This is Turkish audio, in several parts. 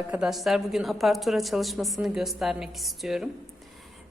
arkadaşlar. Bugün apartura çalışmasını göstermek istiyorum.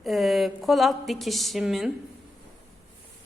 Ee, kol alt dikişimin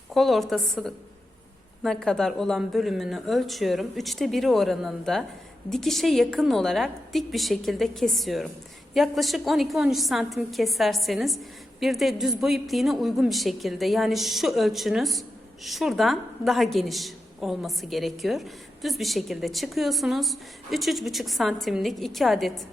kol ortasına kadar olan bölümünü ölçüyorum. Üçte biri oranında dikişe yakın olarak dik bir şekilde kesiyorum. Yaklaşık 12-13 santim keserseniz bir de düz boy ipliğine uygun bir şekilde yani şu ölçünüz şuradan daha geniş olması gerekiyor. Düz bir şekilde çıkıyorsunuz. 3-3,5 santimlik 2 adet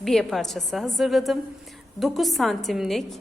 biye parçası hazırladım. 9 santimlik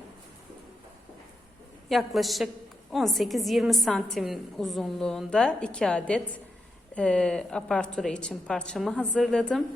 yaklaşık 18-20 santim uzunluğunda 2 adet e, apartura için parçamı hazırladım.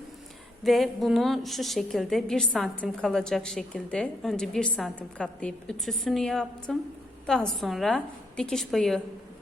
Ve bunu şu şekilde 1 santim kalacak şekilde önce 1 santim katlayıp ütüsünü yaptım. Daha sonra dikiş payı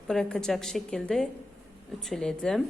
bırakacak şekilde ütüledim.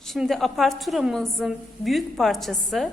Şimdi aparturamızın büyük parçası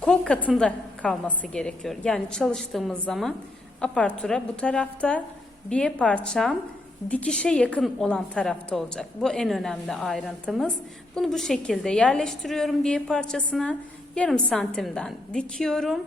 kol katında kalması gerekiyor. Yani çalıştığımız zaman apartura bu tarafta, biye parçam dikişe yakın olan tarafta olacak. Bu en önemli ayrıntımız. Bunu bu şekilde yerleştiriyorum biye parçasına. Yarım santimden dikiyorum.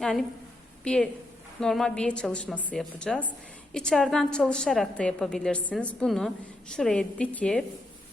Yani bir normal biye çalışması yapacağız. İçeriden çalışarak da yapabilirsiniz. Bunu şuraya dikip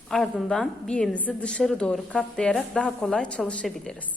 ardından biyemizi dışarı doğru katlayarak daha kolay çalışabiliriz.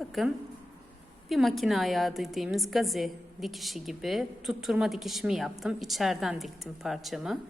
Bakın bir makine ayağı dediğimiz gaze dikişi gibi tutturma dikişimi yaptım. İçeriden diktim parçamı.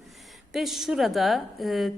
Ve şurada e,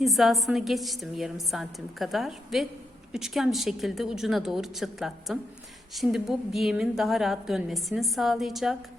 hizasını geçtim yarım santim kadar ve üçgen bir şekilde ucuna doğru çıtlattım. Şimdi bu biyemin daha rahat dönmesini sağlayacak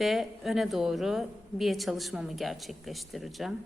ve öne doğru biye çalışmamı gerçekleştireceğim.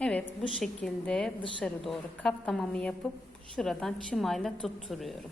Evet bu şekilde dışarı doğru katlamamı yapıp şuradan çımayla tutturuyorum.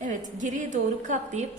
Evet geriye doğru katlayıp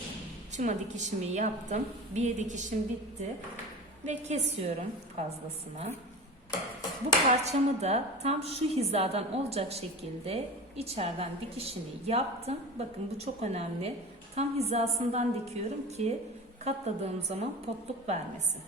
çıma dikişimi yaptım. Biye dikişim bitti ve kesiyorum fazlasını. Bu parçamı da tam şu hizadan olacak şekilde içeriden dikişini yaptım. Bakın bu çok önemli. Tam hizasından dikiyorum ki katladığım zaman potluk vermesin.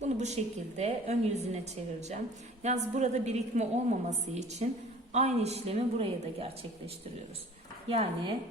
Bunu bu şekilde ön yüzüne çevireceğim. Yalnız burada birikme olmaması için aynı işlemi buraya da gerçekleştiriyoruz. Yani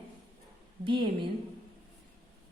biyemin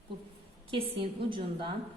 bu kesiğin ucundan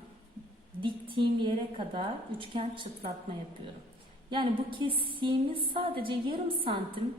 diktiğim yere kadar üçgen çıtlatma yapıyorum. Yani bu kesiğimiz sadece yarım santim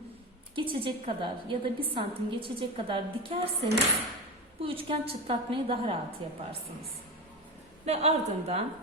geçecek kadar ya da bir santim geçecek kadar dikerseniz bu üçgen çıtlatmayı daha rahat yaparsınız. Ve ardından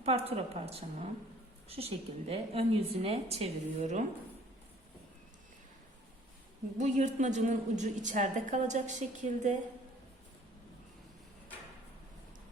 apartura parçamı şu şekilde ön yüzüne çeviriyorum. Bu yırtmacımın ucu içeride kalacak şekilde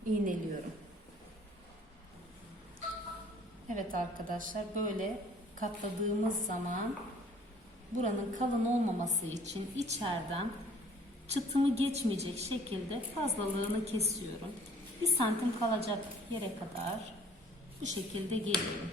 iğneliyorum. Evet arkadaşlar böyle katladığımız zaman buranın kalın olmaması için içeriden çıtımı geçmeyecek şekilde fazlalığını kesiyorum. Bir santim kalacak yere kadar bu şekilde geliyorum.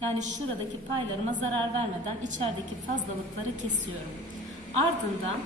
Yani şuradaki paylarıma zarar vermeden içerideki fazlalıkları kesiyorum. Ardından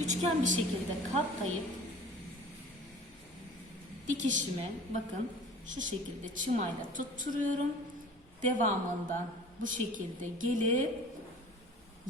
üçgen bir şekilde katlayıp dikişime bakın şu şekilde çımayla tutturuyorum. Devamından bu şekilde gelip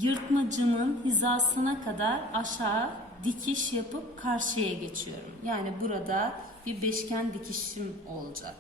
yırtmacımın hizasına kadar aşağı dikiş yapıp karşıya geçiyorum. Yani burada bir beşgen dikişim olacak.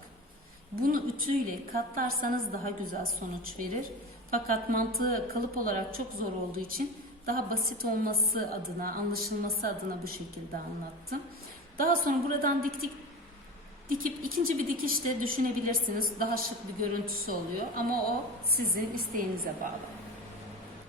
Bunu ütüyle katlarsanız daha güzel sonuç verir. Fakat mantığı kalıp olarak çok zor olduğu için daha basit olması adına, anlaşılması adına bu şekilde anlattım. Daha sonra buradan diktik dikip ikinci bir dikiş de düşünebilirsiniz. Daha şık bir görüntüsü oluyor ama o sizin isteğinize bağlı.